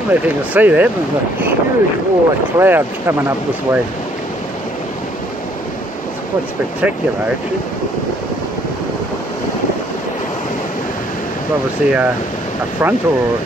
don't know if you can see that, there's a huge wall of cloud coming up this way. It's quite spectacular actually. It's obviously a, a front or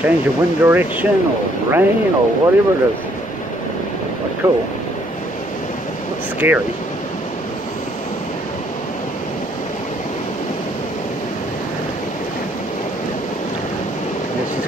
change of wind direction or rain or whatever it is. Quite cool. Looks scary.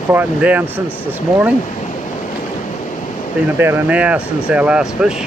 Quietened down since this morning. Been about an hour since our last fish.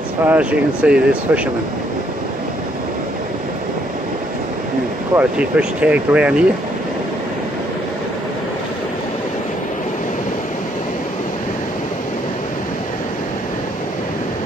As far as you can see, there's fishermen. Quite a few fish tagged around here.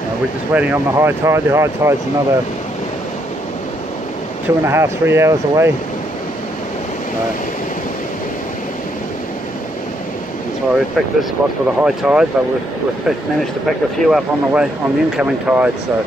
Uh, we're just waiting on the high tide. The high tide's another two and a half, three hours away. Right. Why we picked this spot for the high tide, but we've, we've picked, managed to pick a few up on the way on the incoming tide, so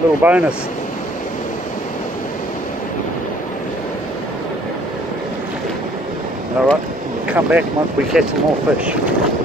little bonus. Alright, we'll come back once we catch some more fish.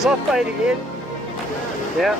Soft bait again. Yeah.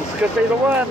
This could be the one.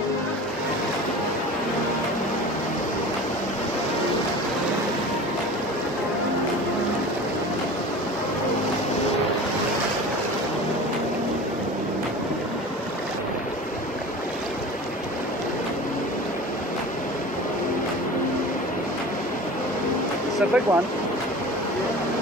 It's a big one.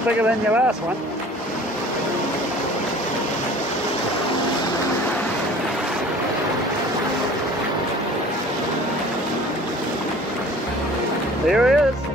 Bigger than your last one. There he is.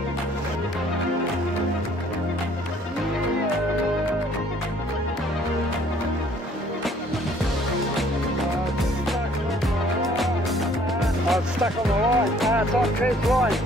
It's stuck on the line. Ah, it's on Trent's line.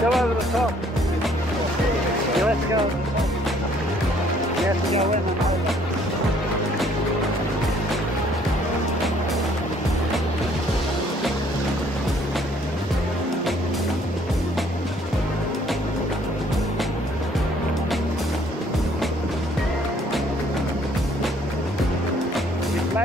Go over the top. Yeah, let's go. You have to go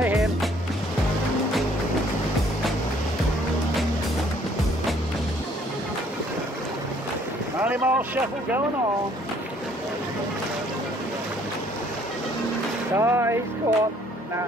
over. mayhem. Molly shuffle going on. Oh, he's caught. Nah.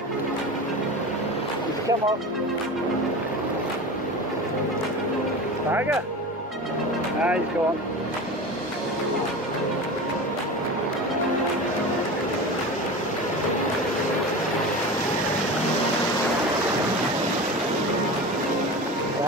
He's come off. Tiger? Nah, he's gone.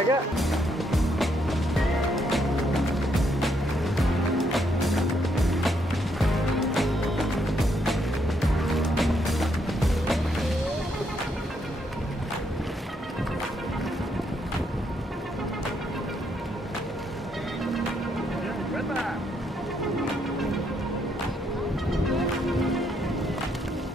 Tiger. castaway.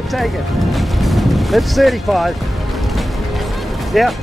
Yep, take it. It's 35. Yep.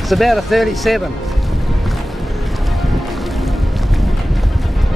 It's about a 37.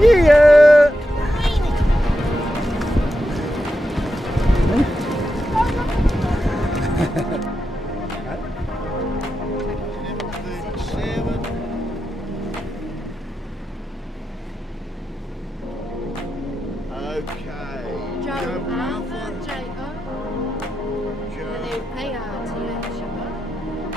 Yeah.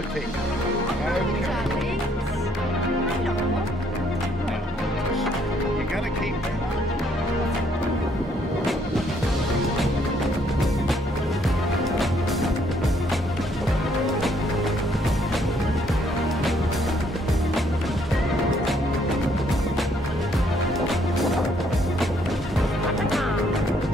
the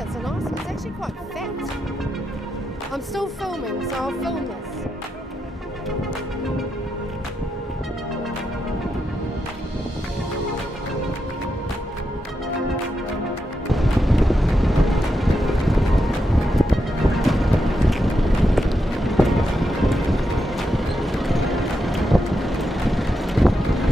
it's a nice, it's actually quite fat. I'm still filming, so I'll film this.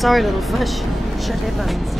Sorry, little fish. Shut their buns.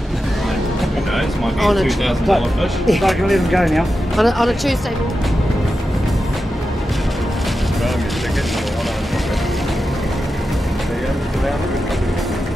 Who knows? Might be On a a- two thousand dollar fish. So I can let him go now. On a, on a Tuesday morning.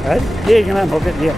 Right? Yeah, you can unhook it, yeah.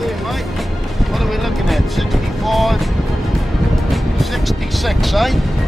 There. What are we looking at? 65, 66, eh?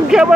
Incoming!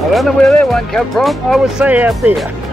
I don't know where that one came from. I would say out there.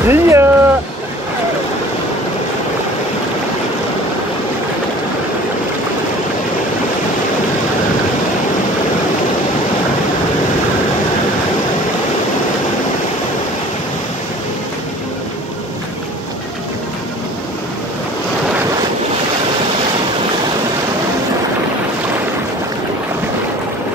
See ya!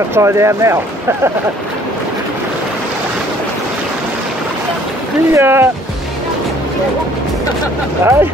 Upside down now. Ya! hey?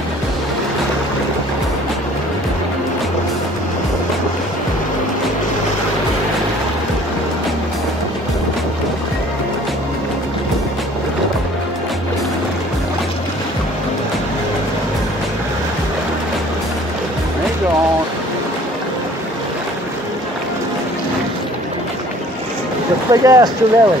Big ass Trevally.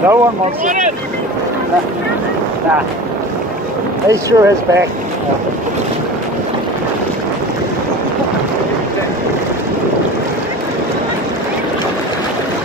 No one wants it. Nah. He threw his back.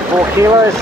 Four kilos.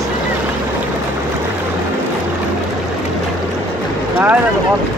No, he doesn't want it.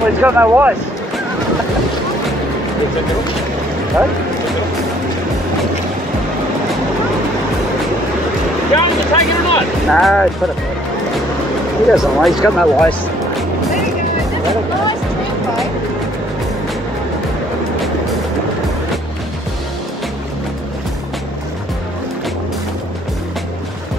Well, he's got no eyes. Huh? No, the tiger or not? Nah, put him. He doesn't like, he's got my license.